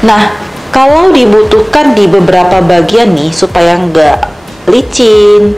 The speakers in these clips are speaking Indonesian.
Nah, kalau dibutuhkan di beberapa bagian nih supaya nggak licin,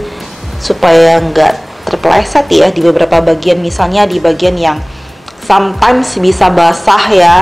supaya nggak terpeleset ya di beberapa bagian, misalnya di bagian yang sometimes bisa basah ya,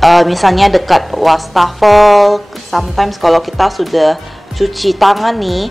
uh, misalnya dekat wastafel, sometimes kalau kita sudah cuci tangan nih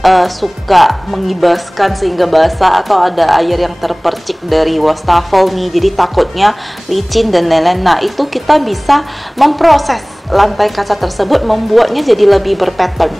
uh, suka mengibaskan sehingga basah atau ada air yang terpercik dari wastafel nih. Jadi takutnya licin dan lain-lain. Nah itu kita bisa memproses lantai kaca tersebut membuatnya jadi lebih berpattern.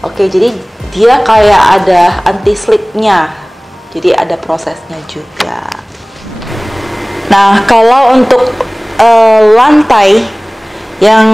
Oke jadi dia kayak ada anti slipnya jadi ada prosesnya juga nah kalau untuk uh, lantai yang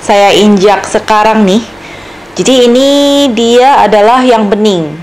saya injak sekarang nih jadi ini dia adalah yang bening.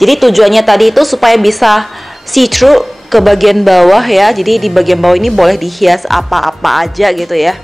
Jadi tujuannya tadi itu supaya bisa see through ke bagian bawah ya. Jadi di bagian bawah ini boleh dihias apa-apa aja gitu ya.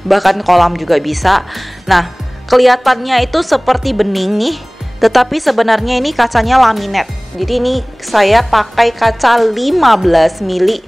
Bahkan kolam juga bisa. Nah, kelihatannya itu seperti bening nih, tetapi sebenarnya ini kacanya laminate. Jadi ini saya pakai kaca 15 mili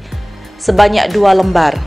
sebanyak dua lembar.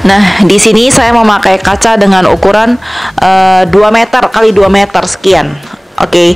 Nah, di sini saya memakai kaca dengan ukuran uh, eh, 2 meter kali 2 meter sekian. Oke. Okay.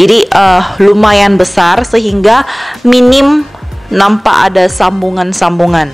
Jadi uh, lumayan besar sehingga minim nampak ada sambungan-sambungan.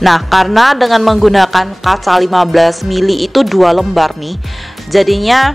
Nah, karena dengan menggunakan kaca 15 mili itu dua lembar nih, jadinya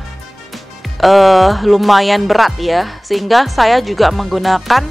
uh, lumayan berat ya, sehingga saya juga menggunakan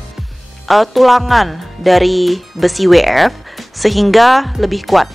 uh, tulangan dari besi WF sehingga lebih kuat.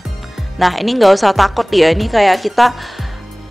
Nah ini nggak usah takut ya, ini kayak kita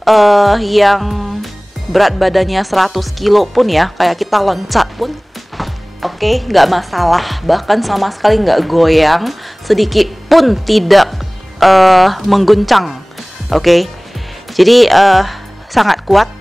uh, yang berat badannya 100 kilo pun ya, kayak kita loncat pun oke okay, nggak masalah bahkan sama sekali nggak goyang sedikit pun tidak uh, mengguncang oke okay? jadi uh, sangat kuat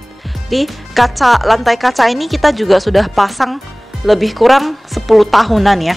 di kaca lantai kaca ini kita juga sudah pasang lebih kurang 10 tahunan ya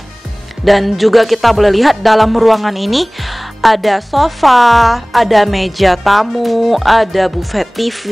dan juga kita boleh lihat dalam ruangan ini ada sofa, ada meja tamu, ada buffet TV.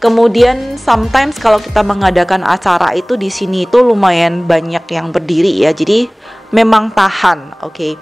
Kemudian sometimes kalau kita mengadakan acara itu di sini itu lumayan banyak yang berdiri ya. Jadi memang tahan, oke. Okay.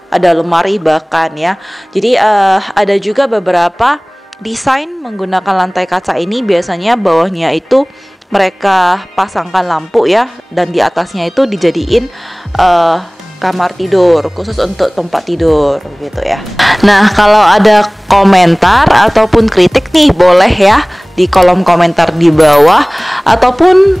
Ada lemari bahkan ya. Jadi uh, ada juga beberapa desain menggunakan lantai kaca ini biasanya bawahnya itu mereka pasangkan lampu ya dan di atasnya itu dijadiin uh, kamar tidur khusus untuk tempat tidur gitu ya. Nah, kalau ada komentar ataupun kritik nih boleh ya di kolom komentar di bawah ataupun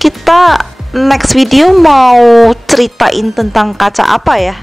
kita next video mau ceritain tentang kaca apa ya?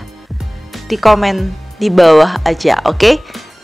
Di komen di bawah aja, oke? Okay?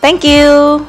Thank you.